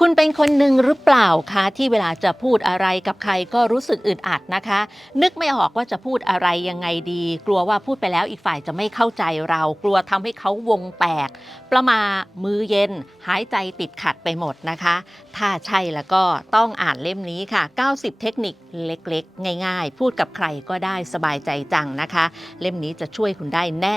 คุณเป็นคนหนึ่งหรือเปล่าคะที่เวลาจะพูดอะไรกับใครก็รู้สึกอึดอัดนะคะ นึกไม่ออกว่าจะพูดอะไรยังไงดี กลัวว่าพูดไปแล้วอีกฝ่ายจะไม่เข้าใจเรา กลัวทำให้เขาวงแตก ประมามือเย็น หายใจติดขัดไปหมดนะคะ ถ้าใช่แล้วก็ต้องอ่านเล่มนี้ค่ะ 90 เทคนิคเล็กๆ ง่าย ๆ พูดกับใครก็ได้สบายใจจังนะคะ เล่มนี้จะช่วยคุณได้แน่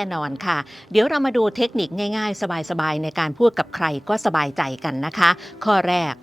นอนค่ะ เดี๋ยวเรามาดูเทคนิคง่าย ๆ สบายๆในการพูดกับใครก็สบายใจกันนะคะ ข้อแรก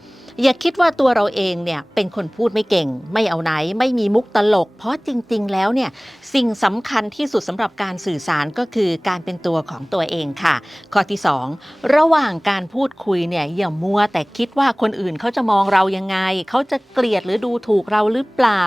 อย่าคิดว่าตัวเราเองเนี่ยเป็นคนพูดไม่เก่ง ไม่เอาไหน ไม่มีมุกตลก เพราะจริง ๆ แล้วเนี่ยสิ่งสำคัญที่สุดสำหรับการสื่อสารก็คือการเป็นตัวของตัวเองค่ะ ข้อที่ 2 ระหว่างการพูดคุยเนี่ยอย่ามัวแต่คิดว่าคนอื่นเขาจะมองเรายังไง เขาจะเกลียดหรือดูถูกเราหรือเปล่า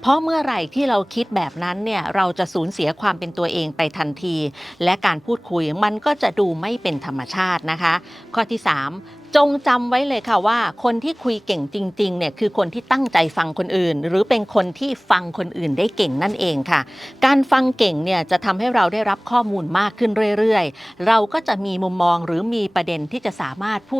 เพราะเมื่อไหร่ที่เราคิดแบบนั้นเนี่ยเราจะสูญเสียความเป็นตัวเองไปทันที และการพูดคุยมันก็จะดูไม่เป็นธรรมชาตินะคะ ข้อที่ 3 จงจำไว้เลยค่ะว่าคนที่ที่คุยเก่งจริงๆเนี่ยคือคนที่ตั้งใจฟังคนอื่น หรือเป็นคนที่ฟังคนอื่นได้เก่งนั่นเองค่ะ การฟังเก่งเนี่ยจะทำให้เราได้รับข้อมูลมากขึ้นเรื่อยๆ เราก็จะมีมุมมองหรือมีประเด็นที่จะสามารถพู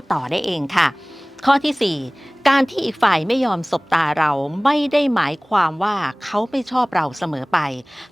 ดต่อได้เองค่ะ ข้อทีสี่ 4 การที่อีกฝ่ายไม่ยอมสบตาเราไม่ได้หมายความว่าเขาไม่ชอบเราเสมอไป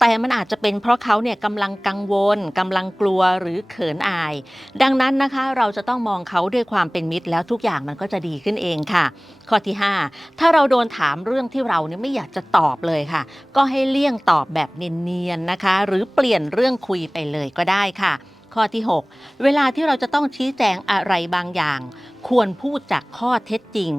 แต่มันอาจจะเป็นเพราะเขาเนี่ยกำลังกังวลกำลังกลัวหรือเขินอาย ดังนั้นนะคะเราจะต้องมองเขาด้วยความเป็นมิตร แล้วทุกอย่างมันก็จะดีขึ้นเองค่ะ ข้อที่ 5 ถ้าเราโดนถามเรื่องที่เราเนี่ยไม่อยากจะตอบเลยค่ะ ก็ให้เลี่ยงตอบแบบเนียนๆนะคะ หรือเปลี่ยนเรื่องคุยไปเลยก็ได้ค่ะ ข้อที่ 6 เวลาที่เราจะต้องชี้แจงอะไรบางอย่าง ควรพูดจากข้อเท็จจริง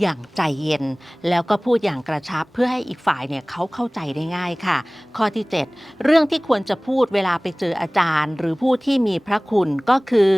อย่างใจเย็น แล้วก็พูดอย่างกระชับเพื่อให้อีกฝ่ายเนี่ยเขาเข้าใจได้ง่ายค่ะ ข้อที่ 7 เรื่องที่ควรจะพูดเวลาไปเจออาจารย์ หรือผู้ที่มีพระคุณก็คือ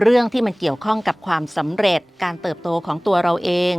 เรื่องที่มันเกี่ยวข้องกับความสำเร็จ การเติบโตของตัวเราเอง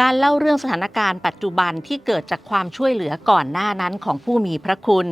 การเล่าเรื่องสถานการณ์ปัจจุบันที่เกิดจากความช่วยเหลือก่อนหน้านั้นของผู้มีพระคุณ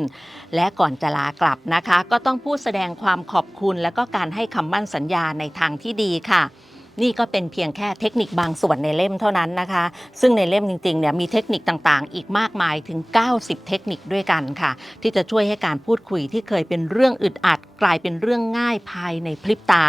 และก่อนจะลากลับนะคะ ก็ต้องพูดแสดงความขอบคุณ และก็การให้คำมั่นสัญญาในทางที่ดีค่ะ นี่ก็เป็นเพียงแค่เทคนิคบางส่วนในเล่มเท่านั้นนะคะ ซึ่งในเล่มจริงๆเนี่ยมีเทคนิคต่างๆ อีกมากมายถึง 90 เทคนิคด้วยกันค่ะ ที่จะช่วยให้การพูดคุยที่เคยเป็นเรื่องอึดอัด กลายเป็นเรื่องง่ายภายในพริบตา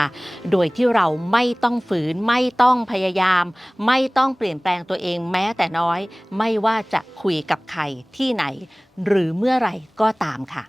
โดยที่เราไม่ต้องฝืนไม่ต้องพยายาม ไม่ต้องเปลี่ยนแปลงตัวเองแม้แต่น้อย ไม่ว่าจะคุยกับใครที่ไหน หรือเมื่อไหร่ก็ตามค่ะ